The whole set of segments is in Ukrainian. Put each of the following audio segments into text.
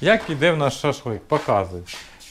Як іде в наш шашлик? Показую.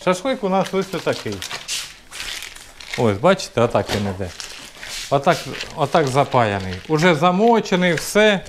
Шашлик у нас ось такий. Ось, бачите, отак він іде. Отак, отак запаяний. Уже замочений, все.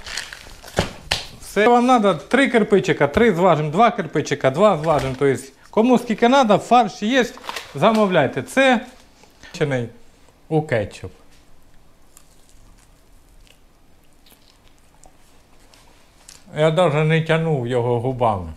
Все вам треба три кирпичика, три зважимо, два кирпичика, два зважимо. Тобто, кому скільки треба, фарш є, замовляйте. Це у кетчуп. Я навіть не тягнув його губами.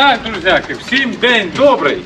Так, друзяки, всім день добрий.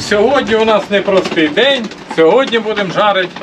Сьогодні у нас непростий день. Сьогодні будемо жарити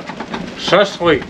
шашлик.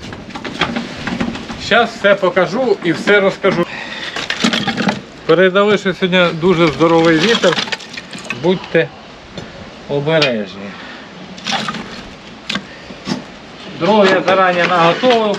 Зараз все покажу і все розкажу. Передали, що сьогодні дуже здоровий вітер. Будьте обережні. Дров я зарані наготовив.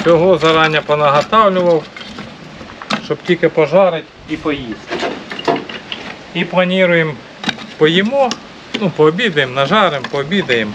Всього зарані понаготавлював, щоб тільки пожарити і поїсти. І плануємо поїмо, ну, пообідаємо, нажаримо, пообідаємо.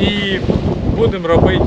І будемо робити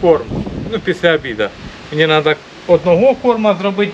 корм. Ну, після обіду. Мені треба одного корма зробити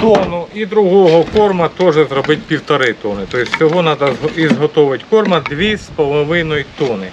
тонну і другого корма теж зробити півтори тони. Тобто всього треба ізготовити корма 2,5 тони.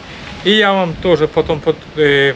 І я вам теж потім пот- е,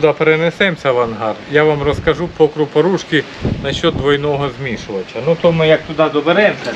туди перенесемося в ангар. Я вам розкажу по крупорушки насчет двойного змішувача. Ну то ми як туди доберемося,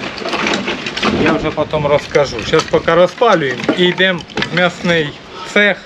я вже потім розкажу. Зараз поки розпалюємо і йдемо в м'ясний цех.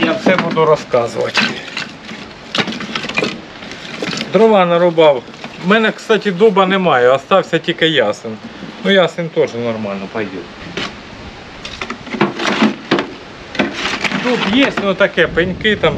Я все буду розказувати. Дрова нарубав. У мене, кстати, дуба немає, остався тільки ясен. Ну ясен теж нормально пойде. Дуб є, ну таке, пеньки там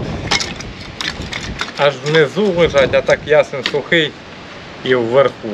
аж внизу лежать, а так ясен сухий і вверху.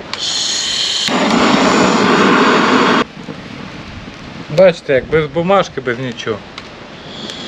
Бачите, як без бумажки, без нічого.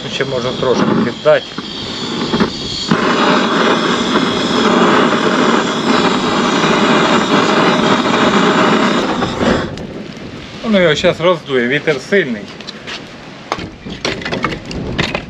Ну, Ще можна трошки піддати. Ну його зараз роздує, вітер сильний.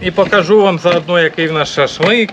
І покажу вам заодно, який в нас шашлик.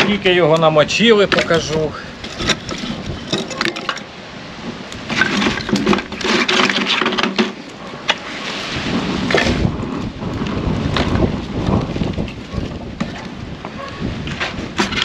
Скільки його намочили, покажу.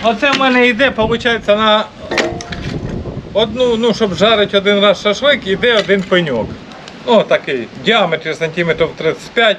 Оце в мене йде, виходить, на одну, ну, щоб жарити один раз шашлик, йде один пеньок. Ну, такий, діаметр сантиметрів 35.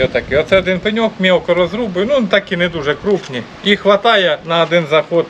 І отакий. Оце один пеньок, мілко розрубую, ну такі не дуже крупні. І вистачає на один заход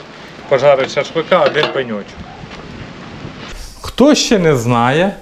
пожарити шашлика один пеньочок. Хто ще не знає,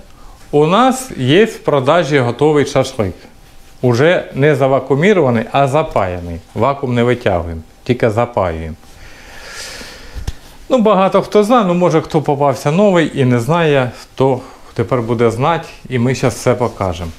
у нас є в продажі готовий шашлик. Уже не завакумірований, а запаяний. Вакуум не витягуємо, тільки запаюємо. Ну, багато хто знає, ну може хто попався новий і не знає, то тепер буде знати, і ми зараз все покажемо.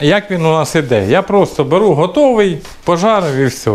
Як він у нас іде? Я просто беру готовий, пожарив і все.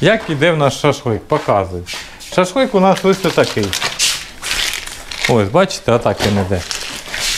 Як іде в нас шашлик? Показую. Шашлик у нас ось такий. Ось, бачите, отак він іде.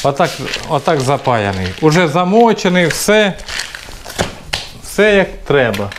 Отак, отак запаяний. Уже замочений, все. Все як треба.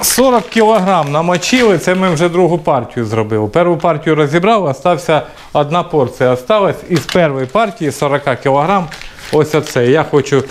40 кг намочили, це ми вже другу партію зробили. Першу партію розібрав, остався одна порція. Осталась із першої партії 40 кг. Ось оце. Я хочу,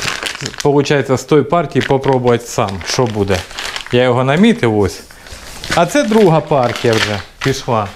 виходить, з тої партії спробувати сам, що буде. Я його намітив ось. А це друга партія вже пішла.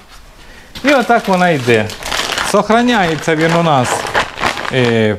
І отак вона йде. Сохраняється він у нас е,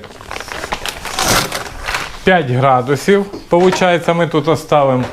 5 градусів. Получається, ми тут оставимо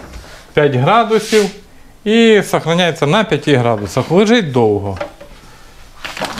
5 градусів і сохраняється на 5 градусах. Лежить довго.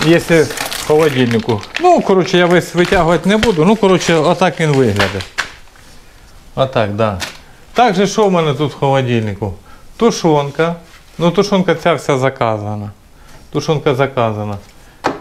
Якщо холодильнику. Ну, коротше, я весь витягувати не буду. Ну, коротше, отак він виглядає. Отак, так. Да. Так же, що в мене тут в холодильнику? Тушонка. Ну, тушонка ця вся заказана. Тушонка заказана.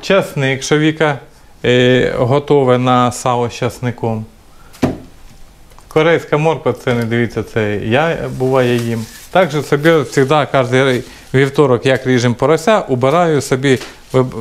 Часник, що Віка е, готове на сало з часником. Корейська морква, це не дивіться, це я буває їм. Також собі завжди кожен вівторок, як ріжемо порося, убираю собі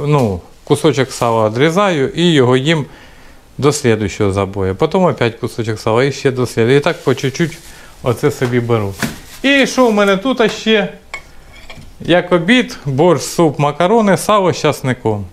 ну, кусочок сала відрізаю і його їм до слідущого забою. Потім опять кусочок сала і ще до слідущого. І так по чуть-чуть оце собі беру. І що в мене тут ще? Як обід, борщ, суп, макарони, сало з часником.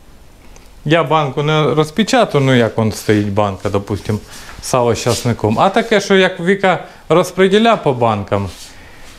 Я банку не розпечатаю, ну як он стоїть банка, допустим, сало з часником. А таке, що як Віка розподіля по банкам,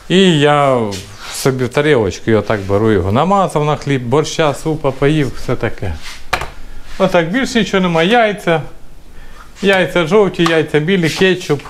і я собі в тарілочку його так беру його, намазав на хліб, борща, супа, поїв, все таке. Отак, більше нічого немає. Яйця, яйця жовті, яйця білі, кетчуп.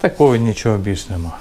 Такого нічого більш нема.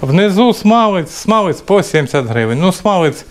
Внизу смалець, смалець по 70 гривень. Ну, смалець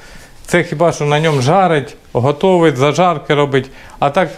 це хіба що на ньому жарить, готовить, зажарки робить. А так,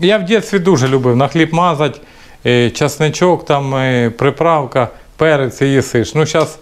я в дитинстві дуже любив на хліб мазати, е, часничок, там, е, приправка, перець і їсиш. Ну, зараз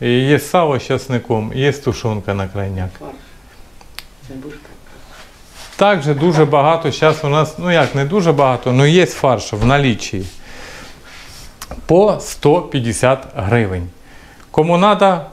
є сало з часником, є тушонка на крайняк. Також дуже багато зараз у нас, ну як не дуже багато, але є фарш в наліччі. По 150 гривень. Кому треба,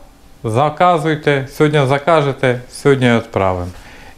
заказуйте. Сьогодні закажете, сьогодні відправимо.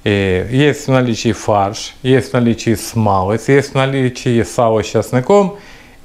Е, Є в наліччі фарш, є в наліччі смалець, є в наліччі сало з часником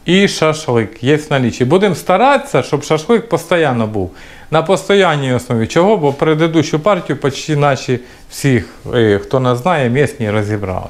і шашлик. Є в наліччі. Будемо старатися, щоб шашлик постійно був. На постійній основі. Чого? Бо предыдущу партію почти наші всіх, е, хто не знає, місні розібрали.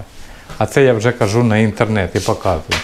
А це я вже кажу на інтернет і показую.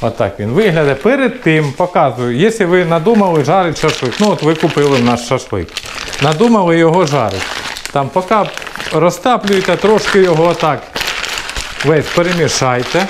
Отак він виглядає. Перед тим показую, якщо ви надумали жарити шашлик, ну от ви купили наш шашлик, надумали його жарити. Там поки розтаплюєте, трошки його отак весь перемішайте.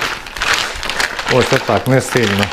Ось отак, не сильно.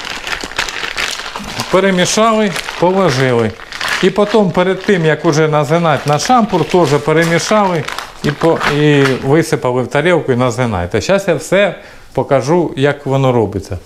Перемішали, положили. І потім перед тим, як уже назинати на шампур, теж перемішали і, по, і висипали в тарілку і назинайте. Зараз я все покажу, як воно робиться.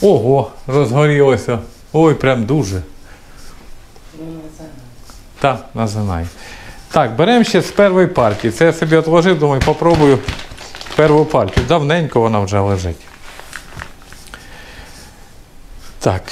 Ого, розгорілося. Ой, прям дуже. Так, назинай. Так, беремо ще з першої партії. Це я собі відложив, думаю, попробую першу партію. Давненько вона вже лежить. Так.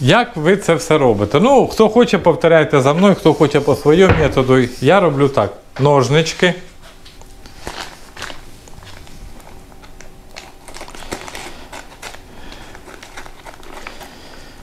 Як ви це все робите? Ну, хто хоче, повторяйте за мною, хто хоче по своєму методу. Я роблю так. Ножнички.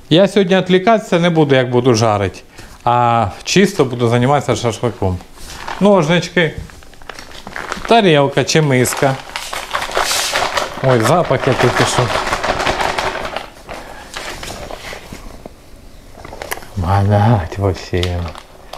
Я сьогодні відвлікатися не буду, як буду жарити, а чисто буду займатися шашликом. Ножнички, тарілка чи миска. Ой, запах який пішов. Малять вообще.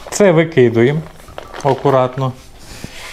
Це викидуємо акуратно.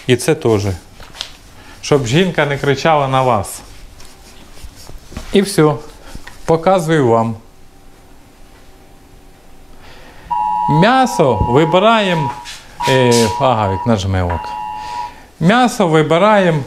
І це теж. Щоб жінка не кричала на вас. І все. Показую вам. М'ясо вибираємо. Е, ага, як нажмелок. М'ясо вибираємо.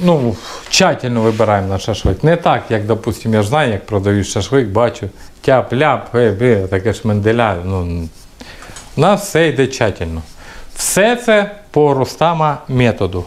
Ну, тщательно вибираємо на шашлик. Не так, як, допустимо, я ж знаю, як продають шашлик, бачу. Тяп-ляп, е, таке ж менделя. Ну, у нас все йде тщательно. Все це по Рустама методу.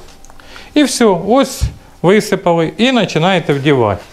І все, ось висипали і починаєте вдівати.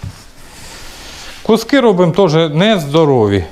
Куски робимо теж нездорові.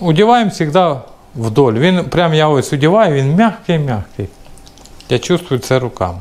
Удіваємо завжди вдоль. Він прям я ось удіваю, він м'який-м'який. Я чувствую це руками.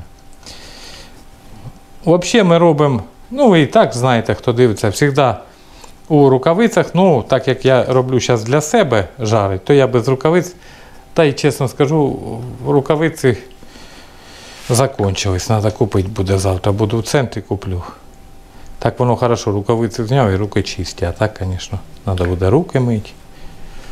Взагалі ми робимо, ну ви і так знаєте, хто дивиться, завжди у рукавицях, ну, так як я роблю зараз для себе жарить, то я без рукавиць, та й чесно скажу, рукавиці закончились. Треба купити буде завтра. Буду в центрі куплю. Так воно хорошо, рукавиці зняв і руки чисті. А так, звісно, треба буде руки мити.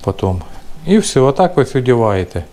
Потім. І все, отак ось одіваєте.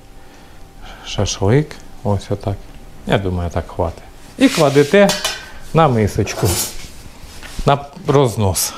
Шашлик. Ось отак. Я думаю, так хватить. І кладете на мисочку. На рознос.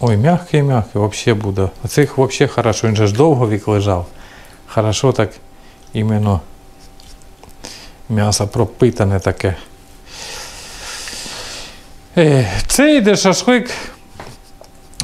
Ой, м'який, взагалі буде. Оцих взагалі хорошо, він же ж довго вік лежав. Хорошо так іменно м'ясо пропитане таке. Е, Це йде шашлик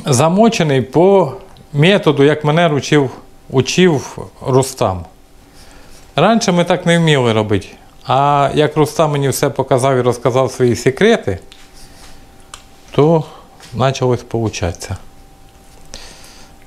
замочений по методу, як мене учив, учив Рустам. Раніше ми так не вміли робити. А як Рустам мені все показав і розказав свої секрети, то почалось получатися.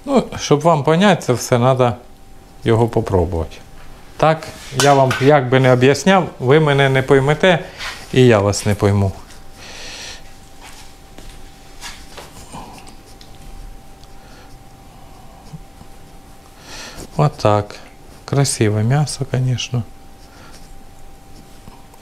Ну, щоб вам поняти, це все треба його попробувати. Так, я вам як би не об'ясняв, ви мене не поймете, і я вас не пойму. Отак. Красиве м'ясо, звісно.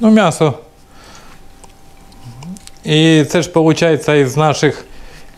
Ну, м'ясо. І це ж виходить із наших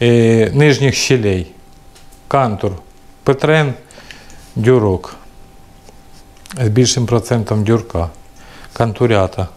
е, нижніх щелей. Кантур, Петрен, дюрок. З більшим процентом дюрка. Кантурята.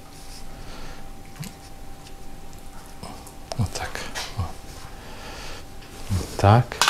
Отак. Так.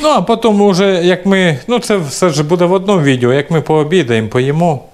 Ну, а потім вже, як ми. Ну, це все ж буде в одному відео, як ми пообідаємо, поїмо.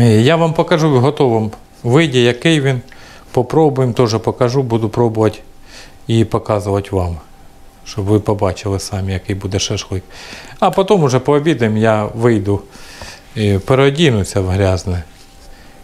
Е, Я вам покажу в готовому виді, який він. Попробуємо, теж покажу, буду пробувати і показувати вам, щоб ви побачили самі, який буде шашлик. А потім уже пообідаємо, я вийду, переодінуся в грязне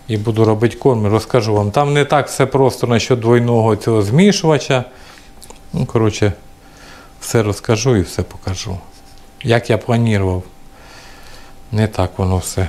і буду робити корм, розкажу вам. Там не так все просто насчет двойного цього змішувача. Ну, коротше, все розкажу і все покажу. Як я планував. Не так воно все.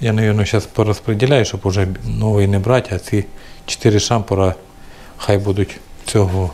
Я, мабуть, зараз порозподіляю, щоб уже новий не брати, а ці чотири шампура хай будуть цього.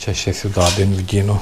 Зараз ще сюди один вдіну.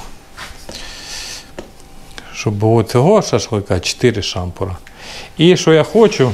Щоб було цього шашлика 4 шампура. І що я хочу,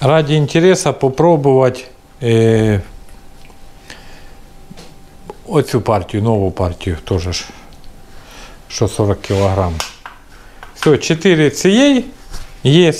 раді інтересу попробувати е, оцю партію, нову партію теж що 40 кг. Все, 4 цієї є.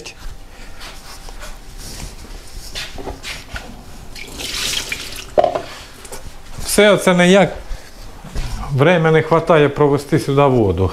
Все це не як. Время не вистачає провести сюди воду.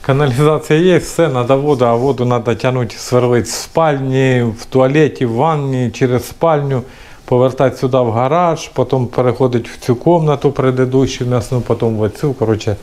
Каналізація є, все, треба воду, а воду треба тягнути, сверлити в спальні, в туалеті, в ванні, через спальню, повертати сюди в гараж, потім переходити в цю кімнату предыдущу в нас, ну потім в цю. Коротше,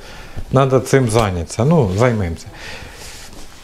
треба цим зайнятися. Ну, займемося.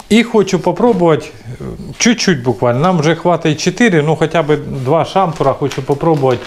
І хочу попробувати, е, чуть-чуть буквально, нам вже хватить 4, ну хоча б два шампура, хочу попробувати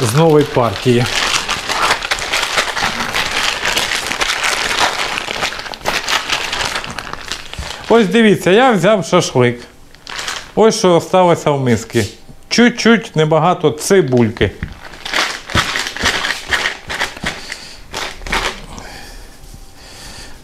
з нової партії. Ось дивіться, я взяв шашлик. Ось що залишилося в миски. Чуть-чуть небагато цибульки.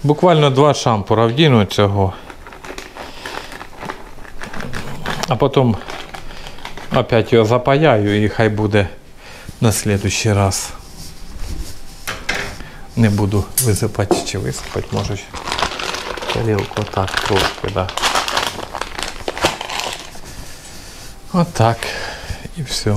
Буквально два шампура вдіну цього. А потім опять його запаяю і хай буде на следующий раз. Не буду висипати чи висипати, може. Тарілку так трошки, да. Отак. І все.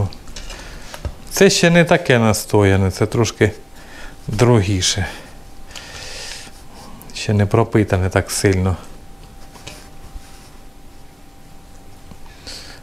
Це ще не таке настояне, це трошки другіше. Ще не пропитане так сильно.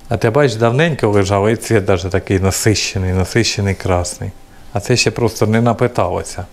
А ти бачиш, давненько лежав, і цвіт навіть такий насищений, насищений красний. А це ще просто не напиталося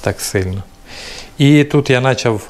так сильно. І тут я почав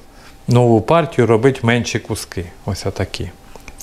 нову партію робити менші куски. Ось отакі.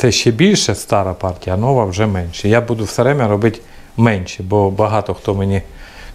Це ще більше стара партія, а нова вже менше. Я буду все время робити менші, бо багато хто мені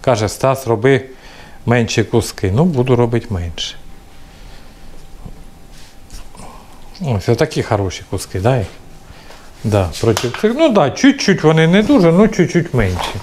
каже, Стас, роби менші куски. Ну, буду робити менше. Ось отакі хороші куски, дай. Да, проти цих. Ну так, да, чуть-чуть вони не дуже, ну чуть-чуть менші.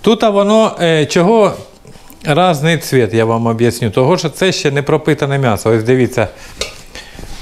Тут воно е, чого різний цвіт, я вам об'ясню. Того, що це ще не пропитане м'ясо. Ось дивіться,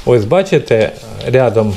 ось бачите, рядом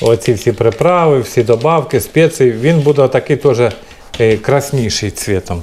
оці всі приправи, всі добавки, спеції, він буде такий теж е, красніший цвітом.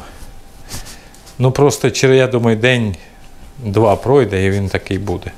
Ну просто через, я думаю, день-два пройде і він такий буде.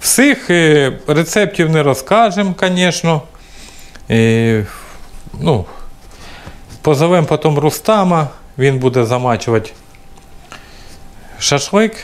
Всіх е, рецептів не розкажемо, звісно. Е, ну, позовемо потім Рустама, він буде замачувати шашлик,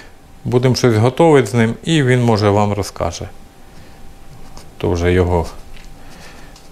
будемо щось готувати з ним, і він може вам розкаже. То вже його,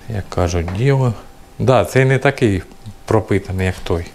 як кажуть, діло. Так, да, цей не такий пропитаний, як той.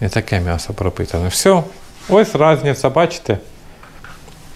Не таке м'ясо пропитане. Все, ось різниця, бачите?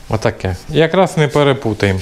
Отаке. Якраз не перепутаємо.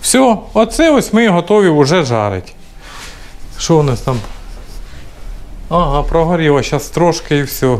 Все, оце ось ми готові вже жарити. Що у нас там? Ага, прогоріло, зараз трошки і все.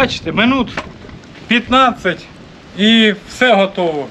Бачите, минут 15 і все готово.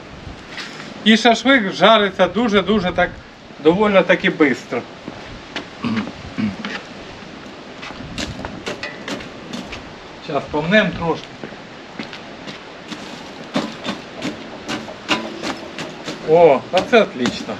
І шашлик жариться дуже-дуже так доволі таки швидко. Зараз помнем трошки. О, а це отлично.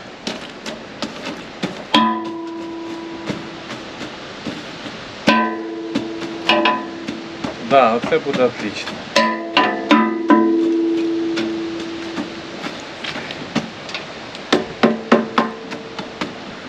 Да, оце буде отлично.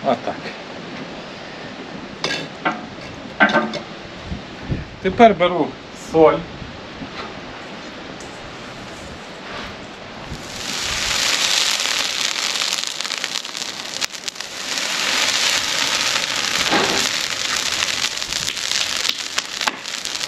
Отак. Тепер беру соль.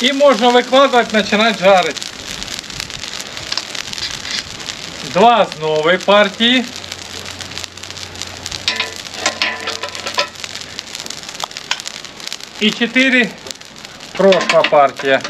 І можна викладати, починати жарити. Два з нової партії. І чотири прошла партія.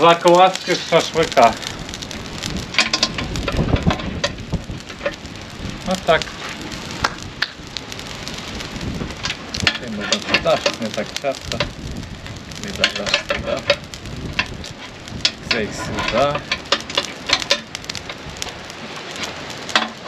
Закладки з шашлика. Ось так. Не так часто. Медаля сюда. Цей сюда.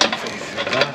Цей сюда.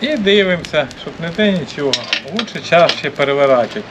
І дивимося, щоб не те нічого. Лучше чаще перевирати.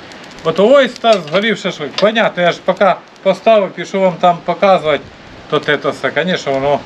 От ось та згорів шашлик. Понятно, я ж поки поставив, пішов вам там показувати, то те то все, звісно, воно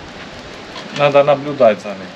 Надо наблюдать за ним.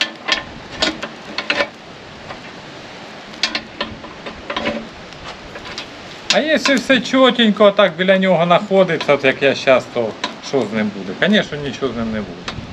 А якщо все чотенько так біля нього знаходиться, от як я зараз, то що з ним буде? Звісно, нічого з ним не буде.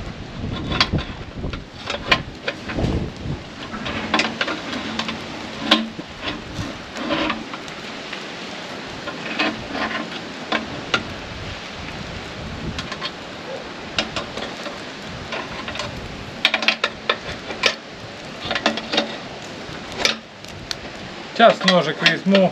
Зараз ножик візьму,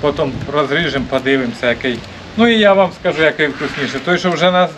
потім розріжемо, подивимося, який. Ну і я вам скажу, який вкусніше. Той, що вже на...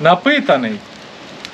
напитаний,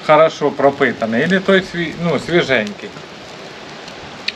хорошо пропитаний, або той сві... ну, свіженький.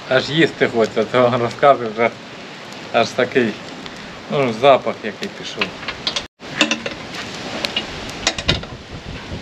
Аж їсти хочеться, то розказую вже аж такий ну, запах який пішов.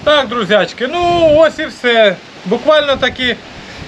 Так, друзячки, ну ось і все. Буквально такі,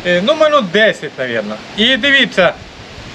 е, ну минут 10, мабуть. І дивіться,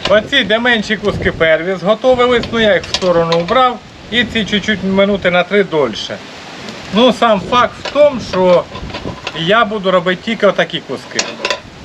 оці де менші куски перві зготовились, ну я їх в сторону убрав. І ці чуть-чуть минути на 3 дольше. Ну, сам факт в тому, що я буду робити тільки отакі куски.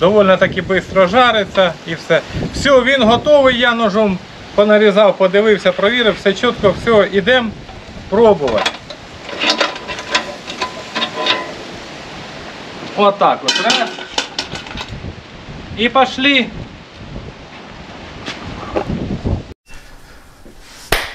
Довольно таки швидко жариться і все. Все, він готовий, я ножом понарізав, подивився, провірив, все чітко, все, ідемо пробувати. Отак от, раз. І пошли.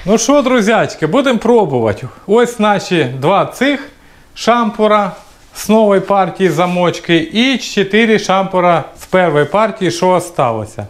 Ну що, друзячки, будемо пробувати. Ось наші два цих шампура з нової партії замочки і 4 шампура з першої партії, що осталося.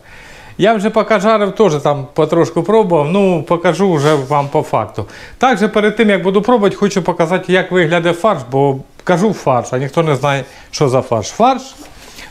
Я вже поки жарив, теж там потрошку пробував, ну покажу вже вам по факту. Також перед тим, як буду пробувати, хочу показати, як виглядає фарш, бо кажу фарш, а ніхто не знає, що за фарш. Фарш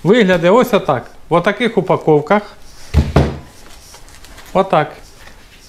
виглядає ось отак. В таких упаковках. Отак.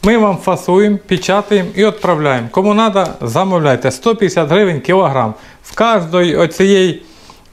Ми вам фасуємо, печатаємо і відправляємо. Кому треба, замовляйте 150 гривень кілограм. В кожної оцієї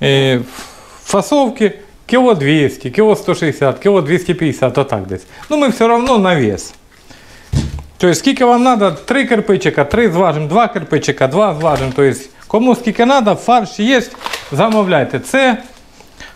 е, фасовки кіло 200, кіло 160, кіло 250, отак десь. Ну ми все одно на вес. Тобто, скільки вам треба, три кирпичика, три зважимо, два кирпичика, два зважимо. Тобто, кому скільки треба, фарш є, замовляйте. Це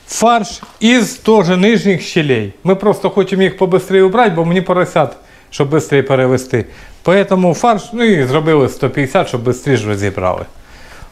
фарш із теж нижніх щелей. Ми просто хочемо їх побистріше убрати, бо мені поросят, щоб швидше перевести. Поэтому фарш, ну і зробили 150, щоб швидше розібрали.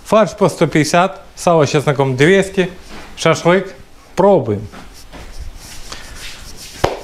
Фарш по 150, сало з чесником 200, шашлик. Пробуємо.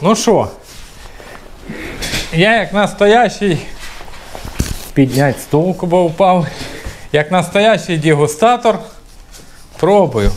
Ну що, я як настоящий підняти стол, бо впав. Як настоящий дегустатор, пробую.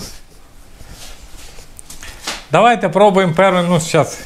Давайте пробуємо перший, ну зараз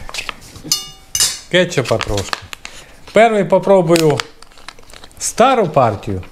кетчупа трошки. Перший попробую стару партію,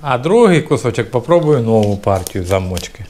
а другий кусочок попробую нову партію замочки.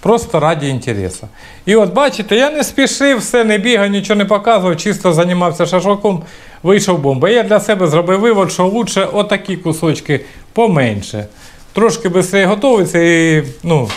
Просто раді інтересу. І от бачите, я не спішив, все не бігав, нічого не показував, чисто займався шашликом, вийшов бомба. Я для себе зробив вивод, що лучше отакі кусочки поменше. Трошки швидше готується і, ну,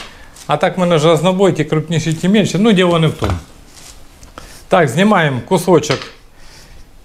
а так в мене ж разнобой, ті крупніші, ті менші, ну діло не в тому. Так, знімаємо кусочок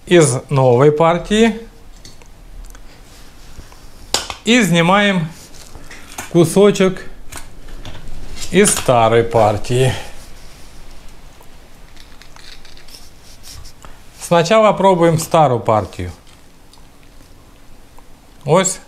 із нової партії. І знімаємо кусочок із старої партії. Спочатку пробуємо стару партію. Ось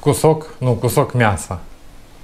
кусок, ну, кусок м'яса.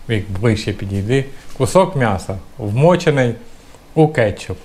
Вік ближче підійди. Кусок м'яса, вмочений у кетчуп.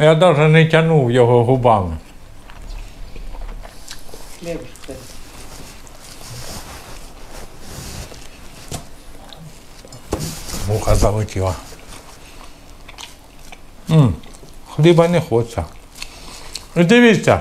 Я навіть не тягнув його губами. Хлебушка. Муха залетіла. М, хліба не хочеться. І дивіться.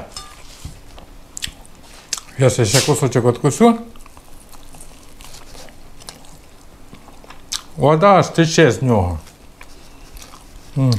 Я ще кусочок откусю. Вода аж тече з нього. М.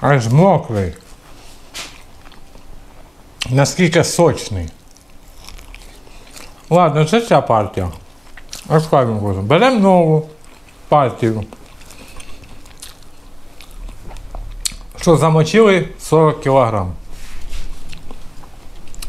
Аж мокрий. Наскільки сочний. Ладно, це ця партія. Розкажемо кожен. Беремо нову партію. Що замочили 40 кг.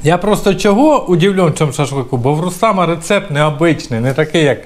Я просто чого удивлен цьому шашлику, бо в Рустама рецепт необичний, не такий, як.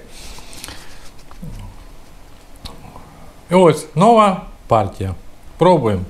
І ось нова партія. Пробуємо.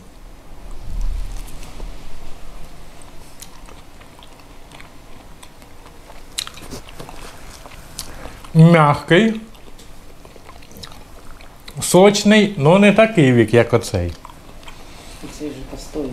Мягкий, сочний, але не такий вік, як оцей. Це вже постоїв.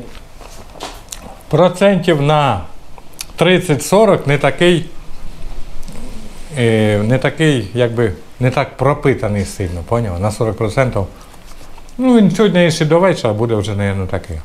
Процентів на 30-40 не такий, е, не такий, якби, не так пропитаний сильно, поняв? На 40%. Ну, він сьогодні ще до вечора буде вже, мабуть, такий.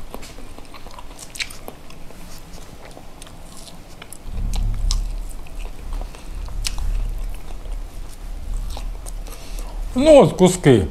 Ну, от куски.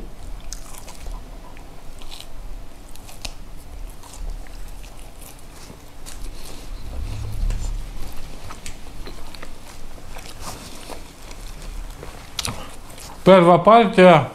Перша партія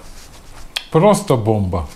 просто бомба.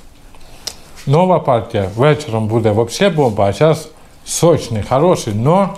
Нова партія вечором буде взагалі бомба, а зараз сочний, хороший, но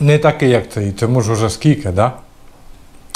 не такий, як цей. Тому ж вже скільки, да?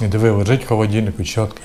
І диви, лежить в холодильнику чітко.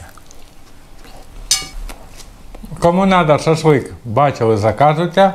Кому треба шашлик, бачили, заказуйте.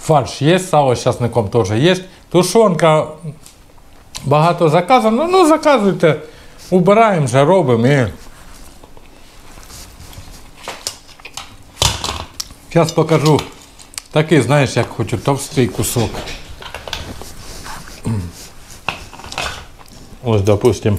Фарш є, сало з часником теж є. Тушонка багато заказано, ну заказуйте. Убираємо вже, робимо і. Зараз покажу такий, знаєш, як хочу, товстий кусок. Ось, допустим,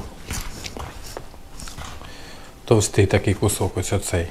товстий такий кусок, ось оцей.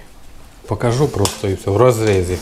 Покажу просто і все, в розрізі.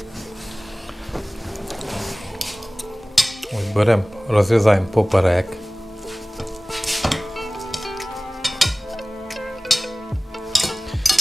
Ось беремо, розрізаємо поперек.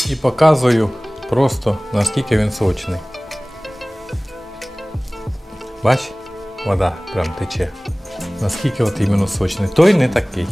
І показую просто наскільки він сочний. Бач, вода прям тече. Наскільки от іменно сочний. Той не такий.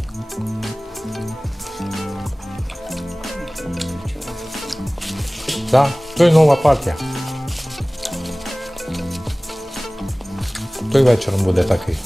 Да, то й нова партія. Той вечором буде такий.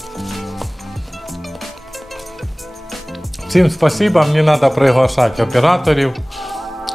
Всім спасибо, мені треба приглашати операторів,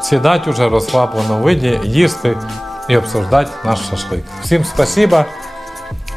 сідати уже розслаблено виді, їсти і обсуждати наш шашлик. Всім спасибо.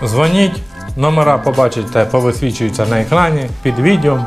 Дзвоніть, номера побачите, повисвічуються на екрані під відео.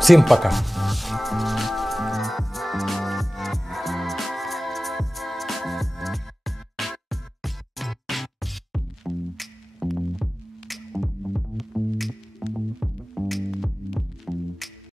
Всім пока.